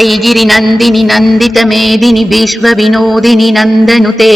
ऐगिरिनन्दिनि नन्दितमेदिनि विश्वविनोदिनि नन्दनुते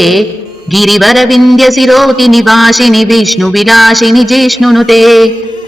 गिरिवरविन्द्यसिरोति वासिनि विष्णुविलासिनि जिष्णुनुते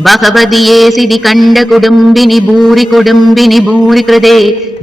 भगवदिये सिदि कण्डकुडुम्बिनि भूरि कुडुम्बिनि भूरि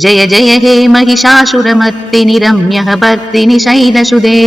जय जय हे महिषासुरमत्तिनि रम्यः भर्तिनि शैलसुदे।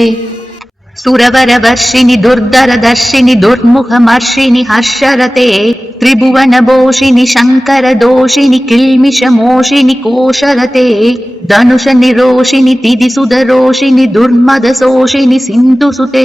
सुरवरवर्षिणि दुर्धरदर्शिनि दुर्मुखमर्षिणि हर्षरते त्रिभुवनभोषिणि शङ्करदोषिणि किल्मिषमोषिणि कोशरते धनुष निरोषिणि दुर्मदशोषिणि सिन्धुसुते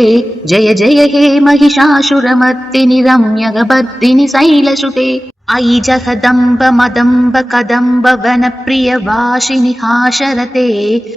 जय जय हे महिषासुरमर्दिनि रम्यगभर्दिनि शैलसुते अयि जगदम्ब मदम्ब कदम्ब वनप्रियवासिनि हाशरते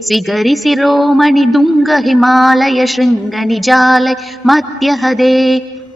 सिगरि शिरोमणि दुङ्ग हिमालय शृङ्ग निजालय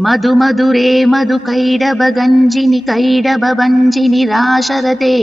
मध्यहदे मधु मधुरे मधु कैडब गञ्जिनि कैडब भञ्जिनि राशरते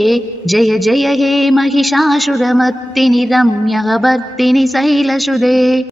जय जय हे महिषासुरमत्तिनि रम्यगभर्तिनि शैलसुदे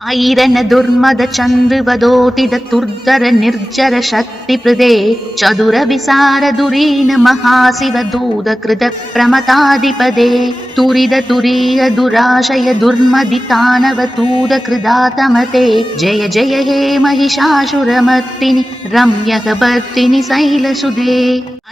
ऐरन दुर्मद चन्द्रवदोतिद तुर्दर निर्जर शक्तिप्रदे चतुर विसार दुरीन महाशिव दूद कृत प्रमताधिपदे तुरिद तुरीय दुराशय दुर्मदितानव तूद कृदातमते। जय जय हे महिषासुरमर्तिनि रम्यकभर्तिनि शैलसुदे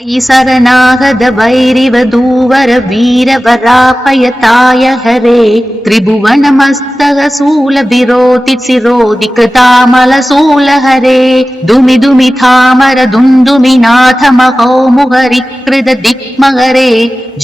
अयि शरणागद वैरिवधूवर वीरवरापयताय हरे त्रिभुवनमस्तक शूल विरोधि शिरोधि कृतामलशूल हरे दुमि थामर दुन्दुमि नाथ महोमुहरि कृद दिक्मगरे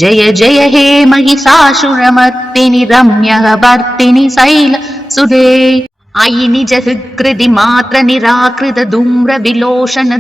जय जय हे महिषासुरमर्तिनि रम्यः भर्तिनि शैल सुधे अयि निज हृकृदि मात्र निराकृत धूम्र विलोषन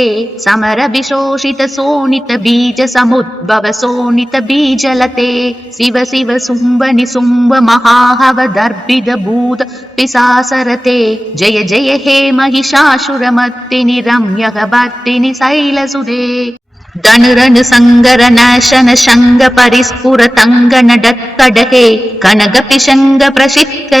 समर विशोषित सोनित बीज समुद्भव सोनित बीजलते शिव शिव सुम्ब महाहव दर्भिद भूत पिसासरते जय जय हे महिषासुरमत्तिनि रम्यः भर्तिनि शैलसुदे ಧನುರನು ಸಂಗರ ನಾಶನ ಶಂಗ ಪರಿಸ್ಫುರ ತಂಗನ ಡತ್ತಡಕೆ ಕನಗ ಪಿಶಂಗ ಪ್ರಶಿತ್ತ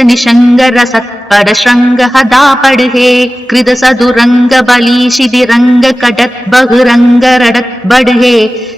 ನಿಶಂಗರ ಸತ್ಪಡ ಶೃಂಗ ಹದಾಪಡುಗೆ ಕೃತ ಸದುರಂಗ ಬಲೀಶಿದಿರಂಗ ಕಡತ್ ಬಹುರಂಗ ರಡತ್ ಬಡುಗೆ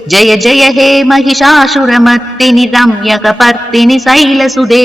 ಜಯ ಜಯ ಹೇ ಮಹಿಷಾಸುರ ಮತ್ತಿನಿ ರಮ್ಯಕ ಪರ್ತಿನಿ ಸೈಲಸುದೇ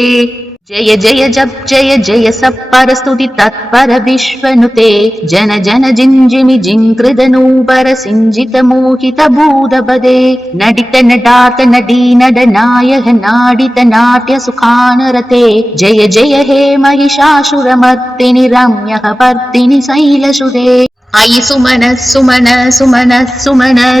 जय जय जप जय जय सप्पर स्तुति तत्पर विश्वनुते जन जन जिञ्जिमि जिङ्कृद नूबर सिञ्जित मोहित भूदपदे नडित नडात नडी नड नायक नाडित नाट्य सुखानरते जय जय हे महिषासुरमर्तिनि रम्यः पर्तिनि शैलसुदे अयि सुमन सुमन सुमन सुमन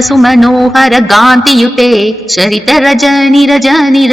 सुमनोहर गान्तियुते शरित रजनि रजनि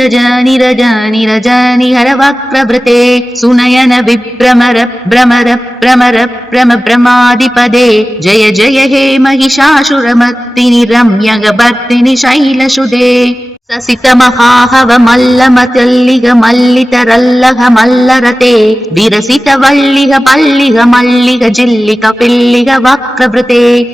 हर वक्रवृते। सुनयन विभ्रमर भ्रमर भ्रमर भ्रम भ्रमादिपदे जय जय हे महिषासुरमत्तिनि रम्यगभर्तिनि शैलसुदे ಸಸಿತಮಹಾಹವ ಮಲ್ಲಮ ತಲ್ಲಿಗ ಮಲ್ಲಿತ ರಲ್ಲಗ ಮಲ್ಲರತೆ ವಿರಸಿತ ವಳ್ಳಿಗ ಪಳ್ಳಿಗ ಮಲ್ಲಿಗ ಜಿಲ್ಲಿಗ ಪಿಲ್ಲಿಗ ವಕ್ರವೃತೆ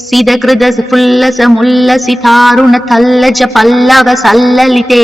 ಸಿದ ಕೃದ ಫುಲ್ಲಸ ಮುಲ್ಲಸಿ ತಾರುಣ ತಲ್ಲಜ ಪಲ್ಲವ ಸಲ್ಲಲಿತೆ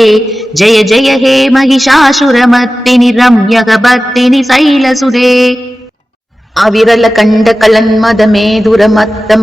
ಜಯ ಜಯ ಹೇ ಮಹಿಷಾಸುರ ಮತ್ತಿನಿ ರಮ್ಯಗ ಭತ್ತಿನಿ ಸೈಲಸುರೇ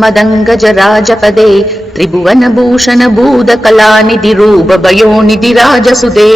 मदङ्गज राजपदे त्रिभुवन भूषण भूद कलानिधि रूप भयोनिधि राजसुदे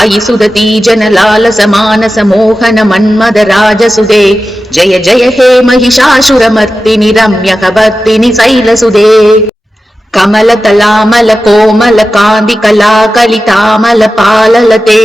अयि सुदती जन लाल समान समोहन मन्मद राजसुदे जय जय हे महिषासुरमर्तिनि रम्यक भर्तिनि शैलसुदे కమలతలామల కోమల కాంతి కళాకలితామల పాలలతే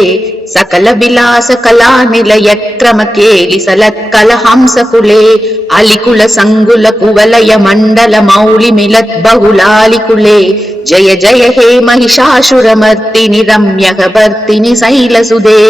సకల విలాస కళా నిలయక్రమ కేలి సలత్కల హంసకులే అలికుల సంగుల కువలయ మండల మౌళి మిలత్ బహుళాలికులే. జయ జయ హే మహిషాసురమర్తిని రమ్యక భర్తిని శైలసుదే.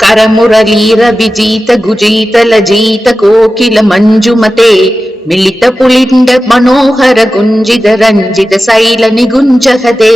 కరమురళీర విజీత గుజీత లజీత కోకిల మంజుమతే ಮಿಳಿತ ಪುಳಿಂದ ಮನೋಹರ ಗುಂಜಿದ ರಂಜಿತ ಸೈಲ ನಿಗುಂಜಹದೆ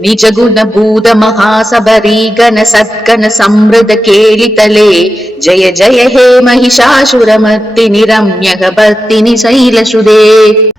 ನಿಜ ಗುಣ ಭೂತ ಮಹಾಸಬರೀಗನ ಸದ್ಗನ ಸಮೃದ ಕೇಳಿತಲೆ ಜಯ ಜಯ ಹೇ ಮಹಿಷಾಸುರ ಮತ್ತಿನಿ ರಮ್ಯಗ ಭಕ್ತಿನಿ ಶೈಲಸುದೇ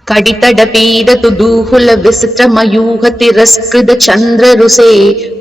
महिषासुरमर्दिनि रम्यः भर्तिनि शैलसुदे कडितड पीडतु दूहुल विसित्र मयूह तिरस्कृत चन्द्र रुसे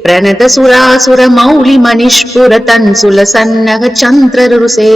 प्रणत सुरासुर मौलि मनिष्पुर तन्सुल सन्नः चन्द्र रुसे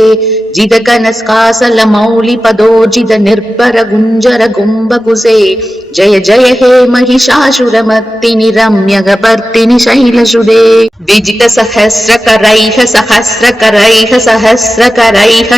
जिद कनस्कासल मौलि पदोजिद निर्भर गुञ्जर गुम्बकुसे जय जय हे महिषासुरमर्दिनि रम्यः भर्तिनि शैलसुदे विजित सहस्रकरैः सहस्रकरैः सहस्रकरैः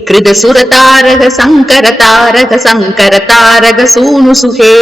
नुते कृतसुरतारक शङ्करतारक शङ्करतारक सूनुसुहे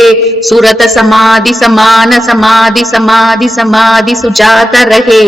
सुरत समाधि समान समाधि समाधि समाधि सुजात रहे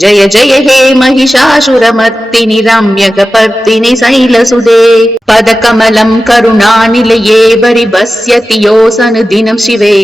जय जय हे महिषासुरमर्दिनि रम्यकपर्दिनि शैलसुदे पदकमलं करुणानिलये बरिबस्यति योऽसनु दिनं शिवे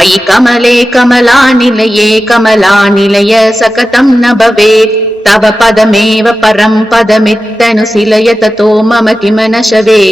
अयि कमले कमलानिलये कमलानिलय सकतं न भवेत् तव पदमेव परं पदमित्तनुशिलय ततो मम किम न शवे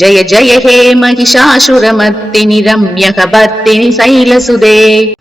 जय जय हे महिषासुरमर्दिनि रम्यः भर्तिनि शैलसुदे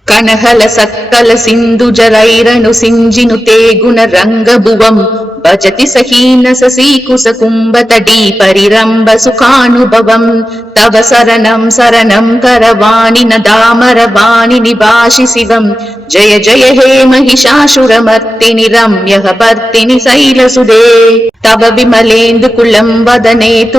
कनहल सक्कल सिन्धुजरैरनु सिञ्जिनुते गुणरङ्गभुवम् భజతి సహీన సీకుశకుంభతటీ పరిరంభ సుఖానుభవం. తవ శరణం శరణం కరవాణి నదామరవాణి నిభాషి శివం. జయ జయ హే మహిషాసురమర్తిని రమ్యః పర్తిని శైలసుదే. తవ విమలేందుకులం వదనేతు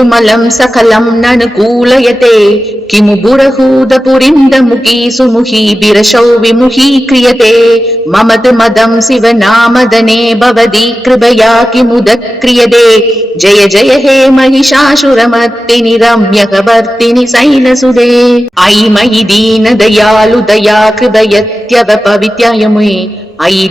మలం సకలం ననుకూలయతే కిము బురహూదపురిందముఖీసుముఖీ బిరశౌ విముఖీ క్రియతే. మమత మదం శివ నామదనే భవదీ కృపయా. मदं शिवनामदने भवदी कृपया किमुद क्रियते जय जय हे महिषासुरमर्दिनि रम्यः भर्तिनि शैलसुदे अयि मयि दीनदयालु दया कृपयत्यव पवित्यायमुये अयि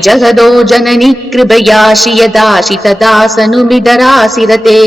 जगदो जननि कृपयाशि यदाशि तदासनुमिदरासि रते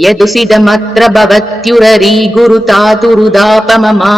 यदुसिदमत्र भवत्युररी गुरुतातुरुदापममा